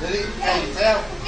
Did he? Can you tell?